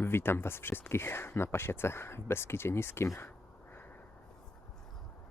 Witam Was wszystkich na pasiece w Beskidzie Niskim.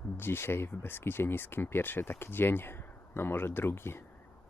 Dzisiaj w Beskidzie Niskim pierwszy taki dzień, no może drugi,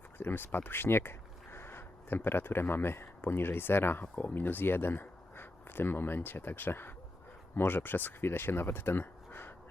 w którym spadł śnieg. Temperaturę mamy poniżej zera, około minus jeden w tym momencie, także może przez chwilę się nawet ten,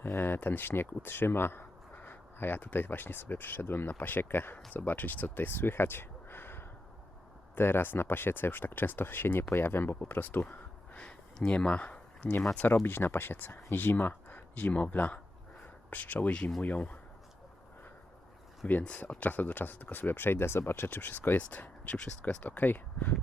e, ten śnieg utrzyma. A ja tutaj właśnie sobie przyszedłem na pasiekę, zobaczyć co tutaj słychać. Teraz na pasiece już tak często się nie pojawiam, bo po prostu nie ma, nie ma co robić na pasiece. Zima, zimowla, pszczoły zimują. Więc od czasu do czasu tylko sobie przejdę, zobaczę czy wszystko jest, czy wszystko jest ok,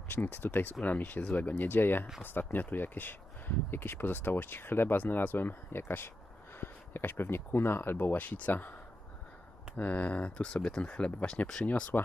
czy nic tutaj z ulami się złego nie dzieje. Ostatnio tu jakieś, jakieś pozostałości chleba znalazłem, jakaś, jakaś pewnie kuna albo łasica. E, tu sobie ten chleb właśnie przyniosła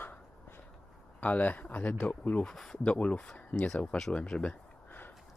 ale, ale do, ulów, do ulów nie zauważyłem, żeby,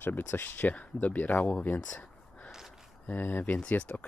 żeby coś się dobierało, więc, e, więc jest ok.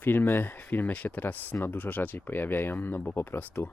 Filmy, filmy się teraz no, dużo rzadziej pojawiają, no bo po prostu,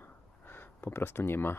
po prostu nie ma,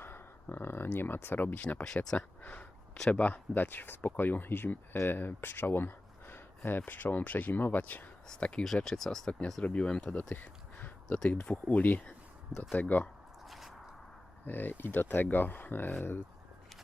e, nie ma co robić na pasiece. Trzeba dać w spokoju zim, e, pszczołom, pszczołom przezimować. Z takich rzeczy, co ostatnio zrobiłem, to do tych, do tych dwóch uli, do tego i do tego e,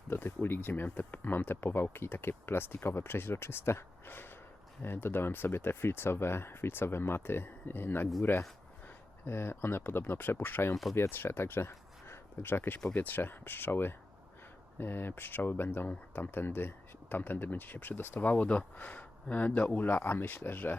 do tych uli, gdzie miałem te, mam te powałki takie plastikowe, przeźroczyste e, dodałem sobie te filcowe, filcowe maty e, na górę. One podobno przepuszczają powietrze także, także jakieś powietrze pszczoły pszczoły będą tamtędy tamtędy będzie się przydostawało do, do ula, a myślę, że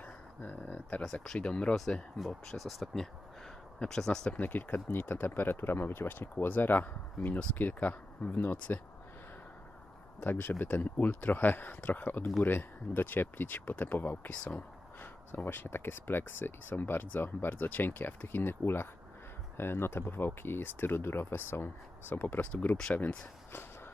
teraz jak przyjdą mrozy, bo przez ostatnie przez następne kilka dni ta temperatura ma być właśnie koło zera, minus kilka w nocy. Tak, żeby ten ul trochę, trochę od góry docieplić, bo te powałki są, są właśnie takie spleksy i są bardzo, bardzo cienkie, a w tych innych ulach e, no te powałki styrodurowe są, są po prostu grubsze, więc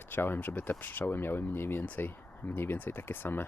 chciałem, żeby te pszczoły miały mniej więcej, mniej więcej takie same,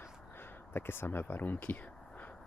takie same warunki.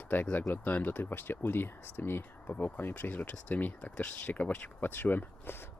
Tutaj jak zaglądnąłem do tych właśnie uli z tymi powałkami przeźroczystymi, tak też z ciekawości popatrzyłem,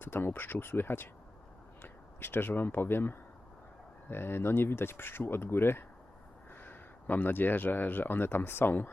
co tam u pszczół słychać. I szczerze Wam powiem, e, no nie widać pszczół od góry. Mam nadzieję, że, że one tam są,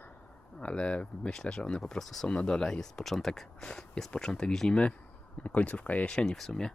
ale myślę, że one po prostu są na dole. Jest początek, jest początek zimy, końcówka jesieni w sumie.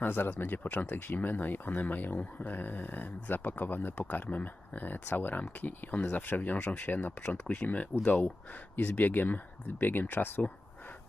A zaraz będzie początek zimy, no i one mają e, zapakowane pokarmem e, całe ramki i one zawsze wiążą się na początku zimy u dołu i z biegiem, z biegiem czasu,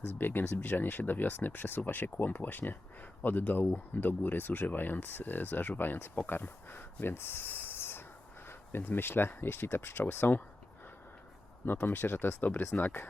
z biegiem zbliżania się do wiosny przesuwa się kłąb właśnie od dołu do góry zużywając, e, zażywając pokarm, więc, więc myślę, jeśli te pszczoły są, no to myślę, że to jest dobry znak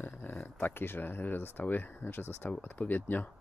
e, taki, że, że, zostały, że zostały odpowiednio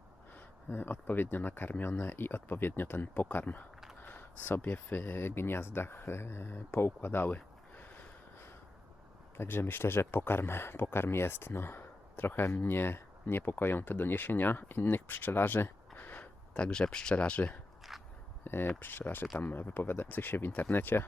odpowiednio nakarmione i odpowiednio ten pokarm sobie w gniazdach e, poukładały. Także myślę, że pokarm, pokarm jest. No, trochę mnie niepokoją te doniesienia innych pszczelarzy, także pszczelarzy, e, pszczelarzy tam wypowiadających się w internecie,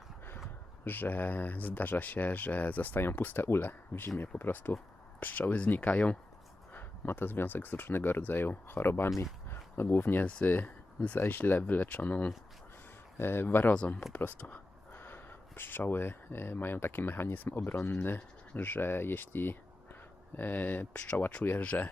że zdarza się, że zostają puste ule w zimie po prostu. Pszczoły znikają. Ma to związek z różnego rodzaju chorobami, no głównie z za źle wyleczoną e, warozą po prostu. Pszczoły e, mają taki mechanizm obronny, że jeśli e, pszczoła czuje, że,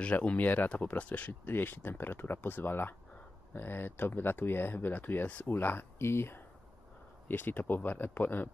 że umiera, to po prostu jeśli, jeśli temperatura pozwala, to wylatuje, wylatuje z ula i jeśli to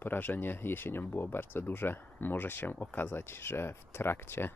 porażenie jesienią było bardzo duże, może się okazać, że w trakcie,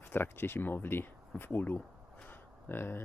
w trakcie zimowli w ulu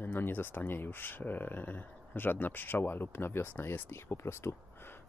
no nie zostanie już e, żadna pszczoła lub na wiosnę jest ich po prostu,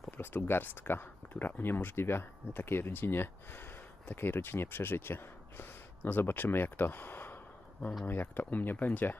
po prostu garstka, która uniemożliwia takiej rodzinie, takiej rodzinie przeżycie. No zobaczymy jak to, jak to u mnie będzie.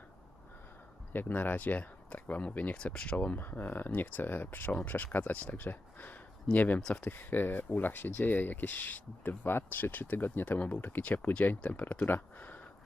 Jak na razie, tak wam mówię, nie chcę pszczołom, e, nie chcę pszczołom przeszkadzać, także nie wiem co w tych ulach się dzieje. Jakieś 2, 3, 3 tygodnie temu był taki ciepły dzień, temperatura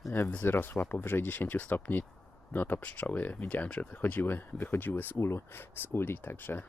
wzrosła powyżej 10 stopni no to pszczoły widziałem, że wychodziły, wychodziły z ulu, z uli, także,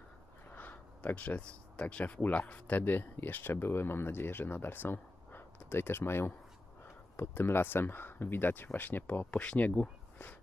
także, także w ulach wtedy jeszcze były, mam nadzieję, że nadal są. Tutaj też mają pod tym lasem widać właśnie po, po śniegu,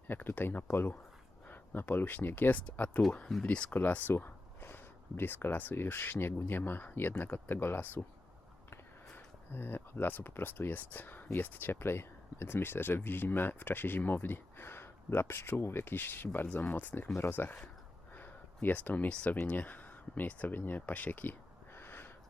jak tutaj na polu, na polu śnieg jest, a tu blisko lasu blisko lasu już śniegu nie ma, jednak od tego lasu e, od lasu po prostu jest, jest cieplej, więc myślę, że w zimę, w czasie zimowli dla pszczół w jakichś bardzo mocnych mrozach jest to umiejscowienie, umiejscowienie pasieki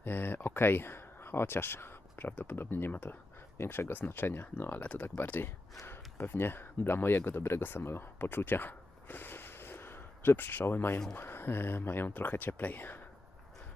e, ok, chociaż prawdopodobnie nie ma to większego znaczenia, no ale to tak bardziej pewnie dla mojego dobrego samego poczucia, że pszczoły mają, e, mają trochę cieplej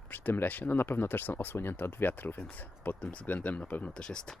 przy tym lesie. No na pewno też są osłonięte od wiatru, więc pod tym względem na pewno też jest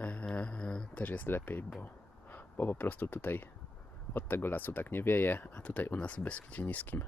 e, też jest lepiej, bo, bo po prostu tutaj od tego lasu tak nie wieje, a tutaj u nas w Beskidzie Niskim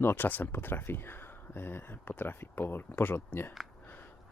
no czasem potrafi e, potrafi po, porządnie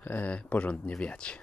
e, porządnie wiać.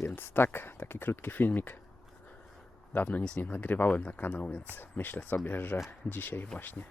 Więc tak, taki krótki filmik. Dawno nic nie nagrywałem na kanał, więc myślę sobie, że dzisiaj właśnie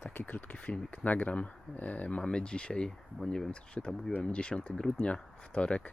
taki krótki filmik nagram. E, mamy dzisiaj, bo nie wiem czy to mówiłem, 10 grudnia, wtorek,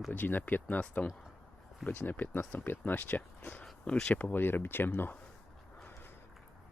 godzinę 15, godzinę 15.15. No już się powoli robi ciemno.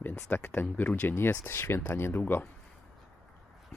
Więc tak ten grudzień jest, święta niedługo.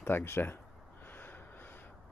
Także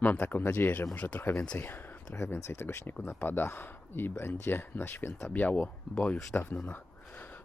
mam taką nadzieję, że może trochę więcej, trochę więcej tego śniegu napada i będzie na święta biało, bo już dawno na,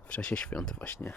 w czasie świąt właśnie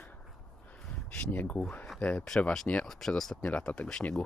śniegu e, przeważnie przez ostatnie lata tego śniegu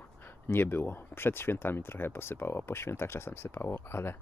nie było. Przed świętami trochę posypało, po świętach czasem sypało, ale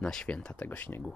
na święta tego śniegu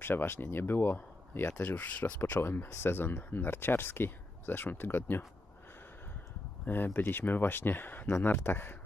przeważnie nie było. Ja też już rozpocząłem sezon narciarski w zeszłym tygodniu. E, Byliśmy właśnie na nartach.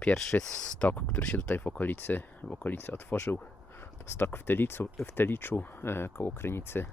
Pierwszy stok, który się tutaj w okolicy, w okolicy otworzył, to stok w, Tylicu, w Tyliczu e, koło Krynicy.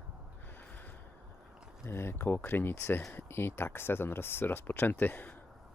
E, Koło Krynicy. I tak, sezon roz, rozpoczęty.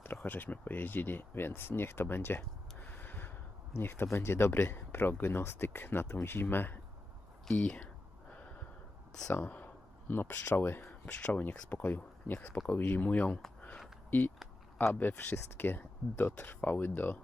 Trochę żeśmy pojeździli, więc niech to będzie niech to będzie dobry prognostyk na tą zimę i co? No pszczoły, pszczoły niech spokoju, niech spokoju zimują i aby wszystkie dotrwały do,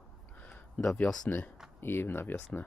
do wiosny i na wiosnę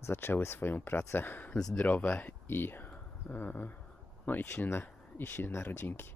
zaczęły swoją pracę zdrowe i e, no i silne, i silne rodzinki.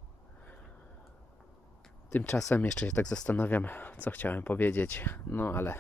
Tymczasem jeszcze się tak zastanawiam, co chciałem powiedzieć, no ale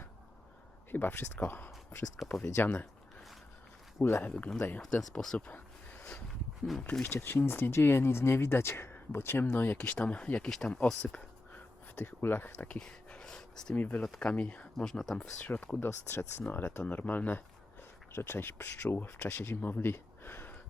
chyba wszystko, wszystko powiedziane. Ule wyglądają w ten sposób. No, oczywiście tu się nic nie dzieje, nic nie widać, bo ciemno, jakiś tam, jakiś tam osyp w tych ulach takich z tymi wylotkami można tam w środku dostrzec, no ale to normalne, że część pszczół w czasie zimowli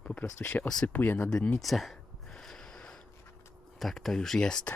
po prostu się osypuje na dynnicę. Tak to już jest.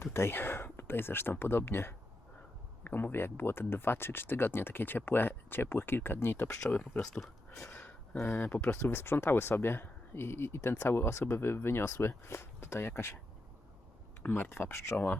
Tutaj, tutaj zresztą podobnie. Mówię, jak było te dwa czy trzy tygodnie takie ciepłe, ciepłe kilka dni, to pszczoły po prostu e, po prostu wysprzątały sobie i, i, i ten cały osób wy, wyniosły. Tutaj jakaś martwa pszczoła.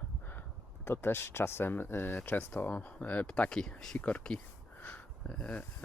To też czasem e, często e, ptaki, sikorki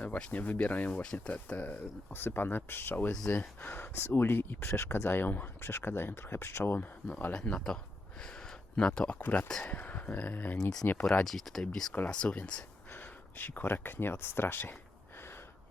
właśnie wybierają właśnie te, te osypane pszczoły z, z uli i przeszkadzają, przeszkadzają trochę pszczołom, no ale na to na to akurat nic nie poradzi tutaj blisko lasu, więc sikorek nie odstraszy.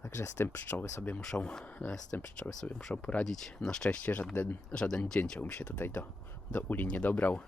Także z tym pszczoły sobie muszą, e, z tym pszczoły sobie muszą poradzić. Na szczęście żaden, żaden dzięcioł mi się tutaj do, do uli nie dobrał,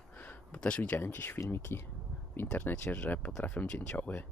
bo też widziałem gdzieś filmiki w internecie, że potrafią dzięcioły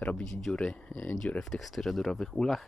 robić dziury, e, dziury w tych styrodurowych ulach.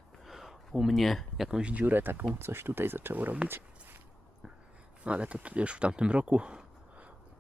U mnie jakąś dziurę taką coś tutaj zaczęło robić. Ale to już w tamtym roku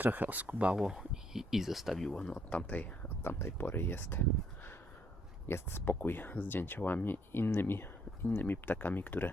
trochę oskubało i, i zostawiło. No, od, tamtej, od tamtej pory jest, jest spokój z dzięciołami i innymi, innymi ptakami, które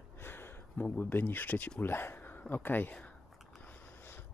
mogłyby niszczyć ule. Okej.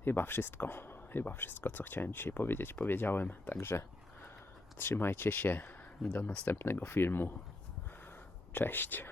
Chyba wszystko. Chyba wszystko, co chciałem dzisiaj powiedzieć, powiedziałem. Także trzymajcie się do następnego filmu. Cześć.